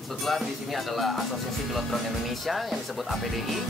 Kebetulan di sini adalah Asosiasi Pilot Indonesia yang disebut APDI.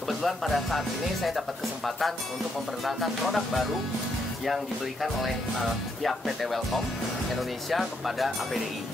Kebetulan pada saat ini saya dapat kesempatan untuk memperkenalkan produk baru yang diberikan oleh uh, pihak PT Welcome Indonesia kepada APDI.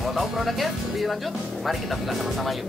Mau tahu produknya lebih lanjut? Mari kita buka sama-sama yuk.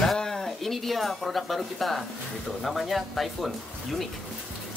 Nah, ini dia produk baru kita. Gitu, namanya Typhoon Unique.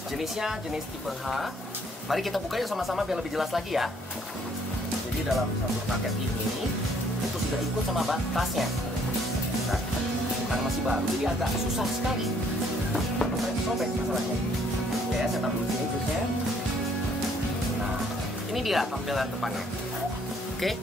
Jenisnya jenis tipe H. Mari kita buka yuk sama-sama biar lebih jelas lagi ya. Jadi dalam satu paket ini itu sudah ikut sama batasnya. Nah, karena masih baru jadi agak susah sekali. Sobek masalahnya. Ya, saya taruh sini terusnya. Nah, ini dia tampilan depannya. Oke,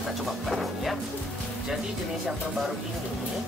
kita coba buka dulu ya. Jadi jenis yang terbaru ini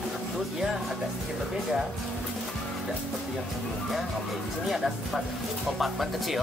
tentu dia agak sedikit berbeda tidak seperti yang sebelumnya. Oke, di sini ada kompartemen kecil.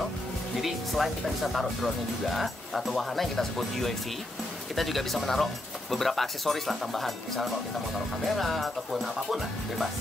Jadi selain kita bisa taruh drone-nya juga atau wahana yang kita sebut UAV, kita juga bisa menaruh beberapa aksesoris lah tambahan. Misalnya kalau kita mau taruh kamera ataupun apa pun lah, bebas.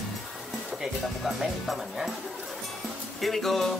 Oke, kita buka main utamanya. Here we go.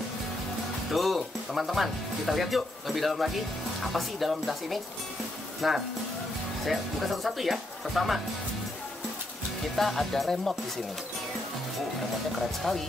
Tuh, teman-teman, kita lihat yuk lebih dalam lagi. Apa sih dalam das ini? Nah, saya buka satu-satu ya. Pertama, kita ada remote di sini. Remote-nya keren sekali.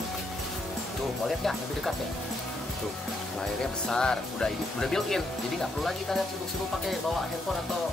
Tuh, mau lihat nggak? Lebih dekat ya. Tuh, layarnya besar, udah ini, udah built-in. Jadi nggak perlu lagi kalian sibuk-sibuk pakai bawa handphone atau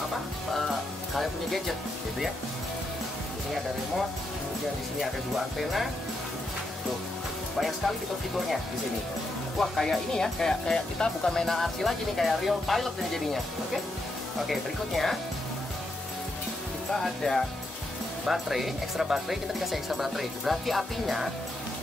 apa? Uh, kalian punya gadget, gitu ya. Di sini ada remote, kemudian di sini ada dua antena. Tuh, banyak sekali fitur-fiturnya di sini. Wah, kayak ini ya, kayak kayak kita bukan mainan arsi lagi nih, kayak real pilot ini jadinya. Oke? Oke, berikutnya kita ada baterai, ekstra baterai, kita dikasih ekstra baterai. Berarti artinya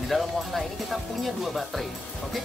di dalam wahana ini kita punya dua baterai. Oke?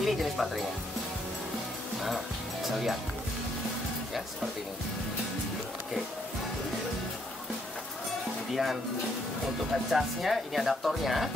Ini jenis baterainya. Nah, bisa lihat. Ya, seperti ini. Oke. Kemudian untuk ngecasnya ini adaptornya.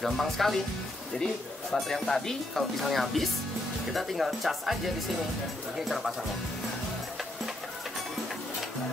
Gampang sekali. Jadi baterai yang tadi kalau misalnya habis, kita tinggal cas aja di sini. Ini cara pasangnya.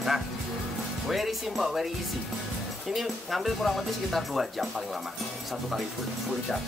Nah, very simple, very easy. Ini ngambil kurang lebih sekitar 2 jam paling lama. Satu kali full, full charge.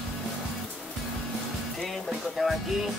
Oke, berikutnya lagi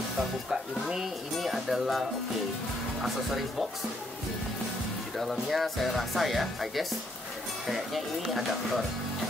kita buka ini. Ini adalah oke okay, aksesoris box. Di dalamnya saya rasa ya, I guess kayaknya ini adapter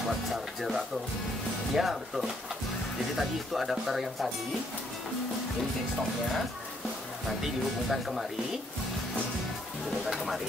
buat charger atau ya betul. Jadi tadi itu adapter yang tadi. Ini stoknya. Nanti dihubungkan kemari hubungkan kemari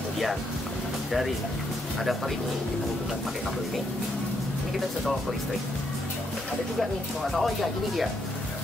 kemudian dari adapter ini kita hubungkan pakai kabel ini. Ini kita bisa colok ke listrik. Ada juga nih kalau nggak tahu oh iya ini dia.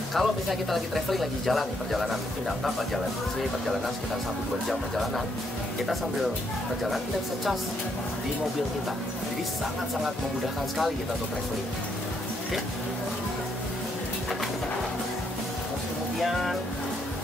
Kalau misalnya kita lagi traveling lagi jalan nih perjalanan mungkin apa jalan sih perjalanan sekitar satu dua jam perjalanan kita sambil berjalan kita bisa cas di mobil kita. Jadi sangat sangat memudahkan sekali kita untuk traveling. Oke? Okay? kemudian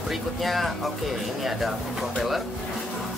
berikutnya oke okay, ini ada propeller.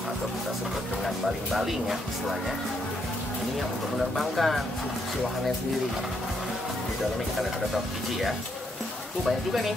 Atau kita sebut dengan baling-baling ya istilahnya. Ini yang untuk menerbangkan si wahana sendiri. Di dalamnya kita lihat ada berapa biji ya. Tuh banyak juga nih.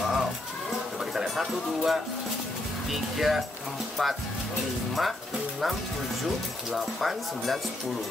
Wow. Coba kita lihat. Satu dua tiga empat lima enam tujuh delapan sembilan sepuluh.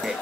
Oke.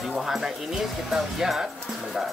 Di wahana ini kita lihat sebentar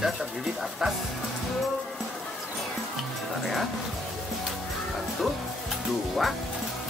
ada terdiri di atas Bentar ya. Satu dua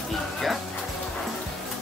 tiga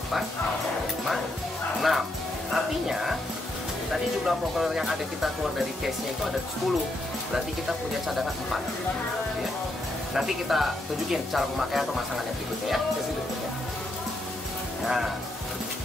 empat lima enam. Artinya tadi jumlah propeller yang ada kita keluar dari case nya itu ada 10 berarti kita punya cadangan 4 ya. nanti kita tunjukin cara pemakaian pemasangannya berikutnya ya. Sesi berikutnya. Nah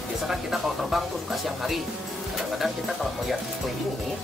biasa kan kita kalau terbang tuh suka siang hari. Kadang-kadang kita kalau melihat display ini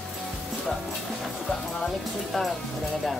suka suka mengalami kesulitan kadang-kadang.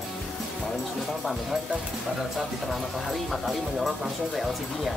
Mengalami kesulitan apa misalnya kita pada saat diterima matahari matahari menyorot langsung ke LCD-nya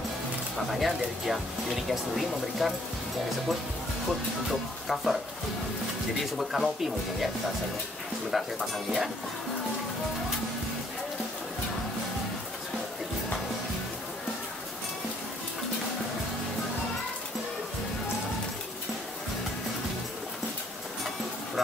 makanya dari pihak Unicare sendiri memberikan yang disebut hood untuk cover. Jadi disebut kanopi mungkin ya kita sebentar saya pasangin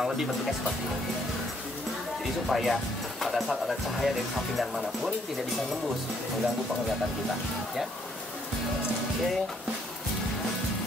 kurang lebih bentuknya seperti ini jadi supaya pada saat ada cahaya dari samping dan mana pun tidak bisa nembus mengganggu penglihatan kita ya oke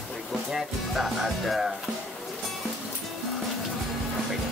berikutnya kita ada apa ini?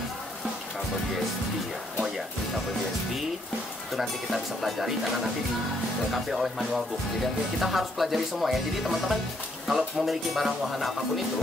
Kabel USB ya. Oh ya, kabel USB itu nanti kita bisa pelajari karena nanti dilengkapi oleh manual book. Jadi kita harus pelajari semua ya. Jadi teman-teman kalau memiliki barang wahana apa pun itu,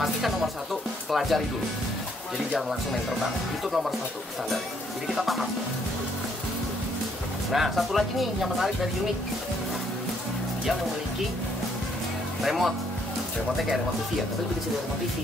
pastikan nomor satu pelajari dulu. Jadi jangan langsung main terbang. Itu nomor satu standarnya. Jadi kita paham. Nah, satu lagi nih yang menarik dari unik. Dia memiliki remote. Remote-nya kayak remote TV ya, tapi lebih kecil dari remote TV.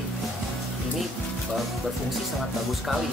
Ini uh, berfungsi sangat bagus sekali.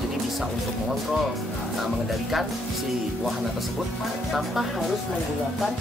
Jadi bisa untuk mengontrol, nah, mengendalikan si wahana tersebut tanpa harus menggunakan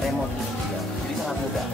remote ini. juga. Jadi sangat mudah.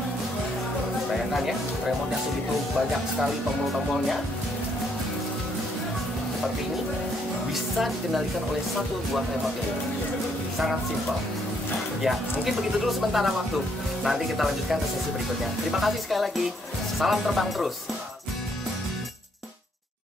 Bayangkan ya, remote yang segitu banyak sekali tombol-tombolnya. Seperti ini bisa dikendalikan oleh satu buah remote ini. Sangat simpel. Ya, mungkin begitu dulu sementara waktu. Nanti kita lanjutkan ke sesi berikutnya. Terima kasih sekali lagi. Salam terbang terus.